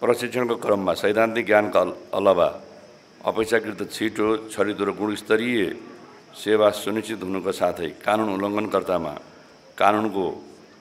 प्रशिक्षणको क्रममा सैद्धान्तिक ज्ञानका अल- अलावा अपेक्षाकृत छिटो छरितो र गुणस्तरीय सेवा सुनिश्चित हुनुका साथै कानुन उल्लङ्घनकर्तामा कानुनको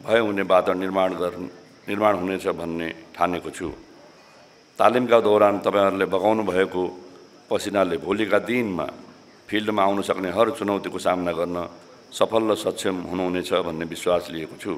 भय हुने वातावरण निर्माण गर्नु निर्माण हुनेछ भन्ने ठानेको छु। तालिमका दौरान तपाईँहरूले बगाउनु भएको पसिनाले भोलिका दिनमा फिल्डमा आउन सक्ने हर चुनौतीको सामना गर्न सफल र सक्षम हुनुहुनेछ भन्ने विश्वास लिएको छु।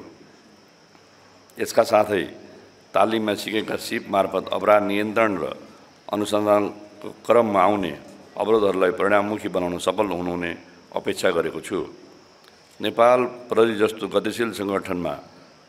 यसका साथै तालिममा सिकेका सिप मार्फत अपराध नियन्त्रण र अनुसन्धानको क्रममा आउने अवरोधहरूलाई परिणाममुखी बनाउन सफल हुनुहुने अपेक्षा गरेको छु। नेपाल प्रहरी जस्तो गतिशील सङ्गठनमा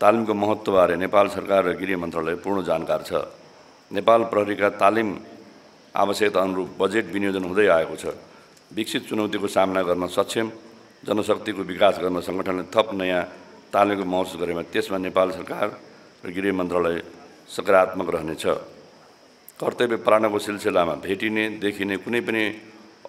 तालिमको महत्त्वबारे नेपाल सरकार र गृह मन्त्रालय पूर्ण जानकार छ। नेपाल प्रहरीका तालिम आवश्यकता अनुरूप बजेट विनियोजन हुँदै आएको छ। विकसित चुनौतीको सामना गर्न सक्षम जनशक्तिको विकास गर्न सङ्गठनले थप नयाँ तालिमको महसुस गरेमा त्यसमा नेपाल सरकार र गृह मन्त्रालय सकारात्मक रहनेछ। कर्तव्य पालनाको सिलसिलामा भेटिने देखिने कुनै पनि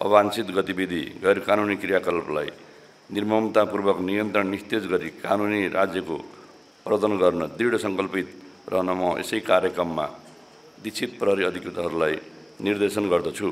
अवाञ्छित गतिविधि गैर कानुनी क्रियाकलापलाई निर्ममतापूर्वक नियन्त्रण निस्तेज गरी कानुनी राज्यको प्रवर्तन गर्न दृढ सङ्कल्पित रहन म यसै कार्यक्रममा दीक्षित प्रहरी अधिकृतहरूलाई निर्देशन गर्दछु।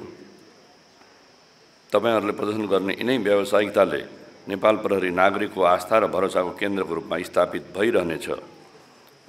तपाईँहरूले प्रदर्शन गर्ने यिनै व्यावसायिकताले नेपाल प्रहरी नागरिकको आस्था र भरोसाको केन्द्रको रूपमा स्थापित भइरहनेछ।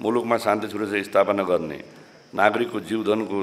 मुलुकमा शान्ति सुरक्षा स्थापना गर्ने नागरिकको जीवधनको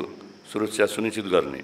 सुरक्षा सुनिश्चित गर्ने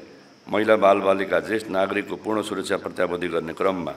महिला बालबालिका ज्येष्ठ नागरिकको पूर्ण सुरक्षा प्रत्याभूति गर्ने क्रममा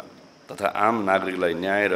तथा आम नागरिकलाई न्याय र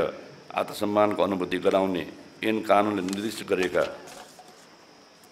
आत्मसम्मानको अनुभूति गराउने ऐन कानुनले निर्दिष्ट गरेका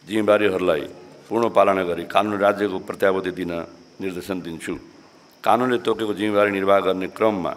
जिम्मेवारीहरूलाई पूर्ण पालना गरी कानुन राज्यको प्रत्याभूति दिन निर्देशन दिन्छु। कानुनले तोकेको जिम्मेवारी निर्वाह गर्ने क्रममा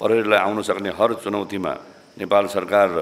प्रहरीलाई आउन सक्ने हर चुनौतीमा नेपाल सरकार र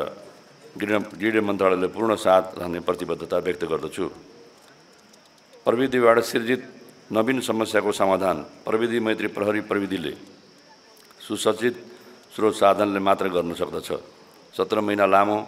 गृह गृह मन्त्रालयले पूर्ण साथ रहने प्रतिबद्धता व्यक्त गर्दछु। प्रविधिबाट सिर्जित नवीन समस्याको समाधान प्रविधि मैत्री प्रहरी प्रविधिले सुसज्जित स्रोत साधनले मात्र गर्न सक्दछ। सत्र महिना लामो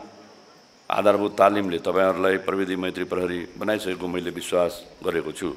आधारभूत तालिमले तपाईँहरूलाई प्रविधि मैत्री प्रहरी बनाइसकेको मैले विश्वास गरेको छु।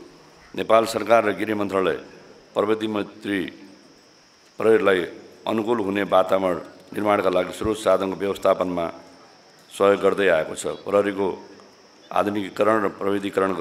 नेपाल सरकार र गृह मन्त्रालय प्रविधि मैत्री प्रहरीलाई अनुकूल हुने वातावरण निर्माणका लागि स्रोत साधनको व्यवस्थापनमा सहयोग गर्दै आएको छ। प्रहरीको आधुनिकीकरण र प्रविधिकरण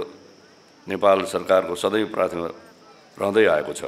नेपाल सरकारको सदैव प्राथमिकता रहँदै आएको छ।